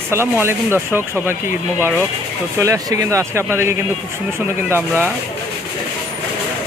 আসসালামু আলাইকুম দর্শক, সবাইকে ঈদ মুবারক। তো চলে আসছি কিন্তু আজকে আপনাদেরকে কিন্তু খুব সুন্দর সুন্দর কিন্তু আমরা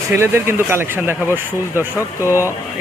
ছেলেদের কিন্তু কালেকশন দেখাবো শুল দর্শক। তো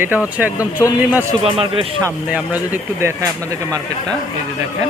এটা হচ্ছে একদম চন্দিমা সুপার মার্কেটের সামনে। আমরা যদি একটু দেখাই আপনাদেরকে মার্কেটটা, এই যে দেখেন।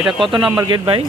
এটা কত নাম্বার গেট ভাই?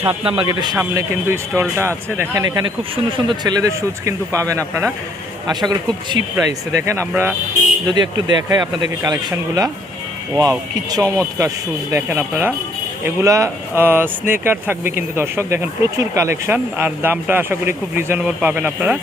সাত নাম্বার গেটের সামনে কিন্তু স্টলটা আছে। দেখেন, এখানে খুব সুন্দর সুন্দর ছেলেদের শুজ কিন্তু পাবেন আপনারা। আশা করি খুব চিপ প্রাইসে দেখেন, আমরা যদি একটু দেখাই আপনাদেরকে কালেকশানগুলা। ওয়াও, কি চমৎকার শুজ দেখেন আপনারা। এগুলা স্নেকার থাকবে কিন্তু দর্শক, দেখেন প্রচুর কালেকশন আর দামটা আশা করি খুব রিজনেবল পাবেন আপনারা।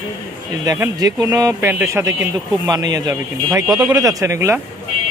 দেখেন যে কোনো প্যান্টের সাথে কিন্তু খুব মানিয়ে যাবে কিন্তু। ভাই, কত করে যাচ্ছেন এগুলা?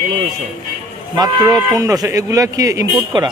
পনেরোশো। মাত্র পনেরোশো। এগুলো কি ইম্পোর্ট করা?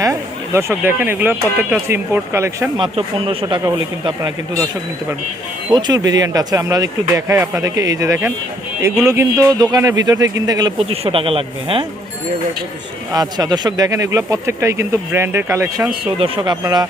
হ্যাঁ? দর্শক দেখেন, এগুলো প্রত্যেকটা হচ্ছে ইম্পোর্ট কালেকশন মাত্র পনেরোশো টাকা হলে কিন্তু আপনারা কিন্তু দর্শক নিতে পারবেন। প্রচুর ভেরিয়েন্ট আছে, আমরা একটু দেখাই আপনাদেরকে। এই যে দেখেন, এগুলো কিন্তু দোকানের ভিতর থেকে কিনতে গেলে পঁচিশশো টাকা লাগবে হ্যাঁ? আচ্ছা দর্শক দেখেন, এগুলো প্রত্যেকটাই কিন্তু ব্র্যান্ডের কালেকশন সো দর্শক আপনারা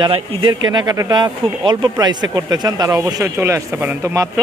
যারা ঈদের কেনাকাটাটা খুব অল্প প্রাইসে করতে চান, তারা অবশ্যই চলে আসতে পারেন। তো মাত্র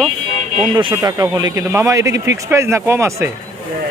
পনেরোশো টাকা হলে কিন্তু, মামা, এটা কি ফিক্সড প্রাইস না কম আছে? হ্যাঁ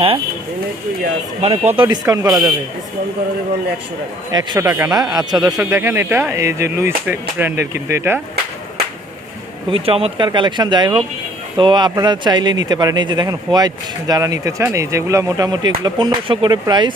হ্যাঁ? ইয়ে মানে কত ডিসকাউন্ট করা যাবে? একশো টাকা। না? আচ্ছা দর্শক দেখেন এটা এই যে লুইস ব্র্যান্ডের কিন্তু এটা। খুবই চমৎকার কালেকশন যাই হোক। তো আপনারা চাইলে নিতে পারেন। এই যে দেখেন হোয়াইট যারা নিতে চান এই যেগুলো মোটামুটি এগুলো পনেরোশো করে প্রাইস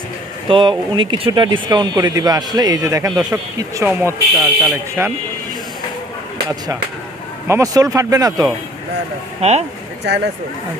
তো উনি কিছুটা ডিসকাউন্ট করে দিবে আসলে। এই যে দেখেন দর্শক কি চমৎকার কালেকশান আচ্ছা। মামা সোল ফাটবে না তো? হ্যাঁ?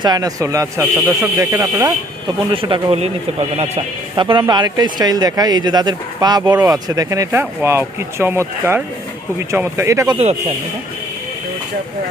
চায়না সোল। আচ্ছা আচ্ছা। দর্শক দেখেন আপনারা তো পনেরোশো টাকা হলে নিতে পারবেন। আচ্ছা তারপর আমরা আরেকটা স্টাইল দেখাই। এই যে যাদের পা বড় আছে দেখেন এটা। ওয়াও কি চমৎকার খুবই চমৎকার। এটা কত যাচ্ছেন এটা? হয়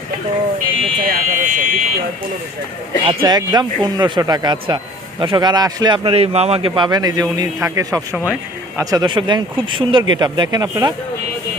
আচ্ছা একদম পনেরোশো টাকা। আচ্ছা দর্শক, আর আসলে আপনার এই মামাকে পাবেন, এই যে উনি থাকে সব সময় আচ্ছা দর্শক, দেখেন, খুব সুন্দর গেট আপ দেখেন আপনারা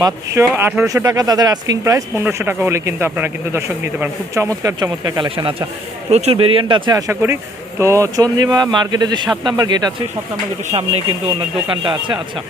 পাঁচশো আঠারোশো টাকা তাদের আস্কিং প্রাইস পনেরোশো টাকা হলে কিন্তু আপনারা কিন্তু দর্শক নিতে পারেন। খুব চমৎকার চমৎকার কালেকশন আচ্ছা প্রচুর ভেরিয়েন্ট আছে, আশা করি। তো চন্দ্রিমা মার্কেটে যে সাত নাম্বার গেট আছে, সাত নাম্বার গেটের সামনে কিন্তু ওনার দোকানটা আছে। আচ্ছা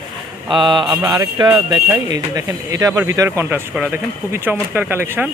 আমরা আরেকটা দেখাই। এই যে দেখেন, এটা আবার ভিতরে কন্ট্রাস্ট করা। দেখেন, খুবই চমৎকার কালেকশন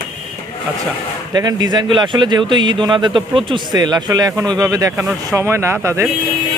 আচ্ছা দেখেন ডিজাইনগুলো আসলে যেহেতু ঈদ ওনাদের তো প্রচুর সেল আসলে এখন ওইভাবে দেখানোর সময় না তাদের।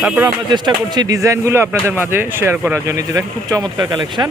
তারপর আমরা চেষ্টা করছি ডিজাইনগুলো আপনাদের মাঝে শেয়ার করার জন্য। যে দেখেন খুব চমৎকার কালেকশন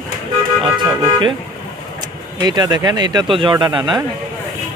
আচ্ছা ওকে এইটা দেখেন এটা তো জর্ডানা না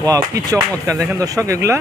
ওয়াও কি চমৎকার। দেখেন দর্শক এগুলা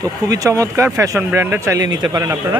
তো খুবই চমৎকার। ফ্যাশন ব্র্যান্ডের চাইলে নিতে পারেন আপনারা।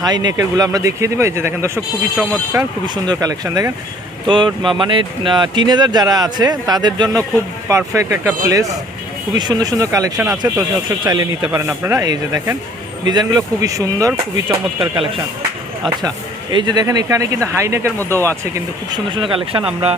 হাই নেকেরগুলো আমরা দেখিয়ে দিব। এই যে দেখেন দর্শক খুবই চমৎকার খুবই সুন্দর কালেকশন দেখেন তো মানে টিনেজার যারা আছে, তাদের জন্য খুব পারফেক্ট একটা প্লেস খুবই সুন্দর সুন্দর কালেকশন আছে, তো দর্শক চাইলে নিতে পারেন আপনারা। এই যে দেখেন, ডিজাইনগুলো খুবই সুন্দর, খুবই চমৎকার কালেকশান আচ্ছা এই যে দেখেন, এখানে কিন্তু হাইনেকের মধ্যেও আছে, কিন্তু খুব সুন্দর সুন্দর কালেকশান আমরা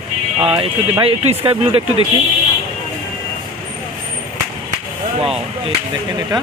একটু ভাই, একটু স্কাই ব্লুটা একটু দেখি। ওয়াও এই দেখেন এটা।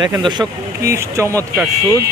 দেখেন দর্শক, কী চমৎকার শুজ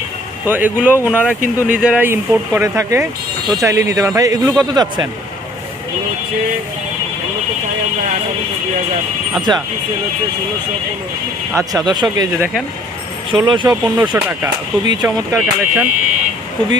তো এগুলো ওনারা কিন্তু নিজেরাই ইম্পোর্ট করে থাকে। তো চাইলে নিতে পারেন। ভাই এগুলো কত যাচ্ছেন? আচ্ছা। আচ্ছা দর্শক এই যে দেখেন ষোলোশো পনেরোশো টাকা। খুবই চমৎকার কালেকশন খুবই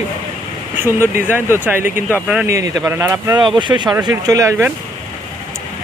সুন্দর ডিজাইন তো চাইলে কিন্তু আপনারা নিয়ে নিতে পারেন। আর আপনারা অবশ্যই সরাসরি চলে আসবেন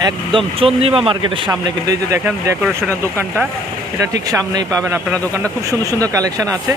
একদম চন্দ্রিমা মার্কেটের সামনে। কিন্তু এই যে দেখেন ডেকোরেশনের দোকানটা এটা ঠিক সামনেই পাবেন আপনারা। দোকানটা খুব সুন্দর সুন্দর কালেকশন আছে।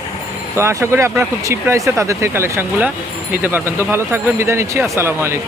তো আশা করি আপনারা খুব চিপ প্রাইসে তাদের থেকে কালেকশনগুলো নিতে পারবেন। তো ভালো থাকবেন, বিদায় নিচ্ছি, আসসালামু আলাইকুম।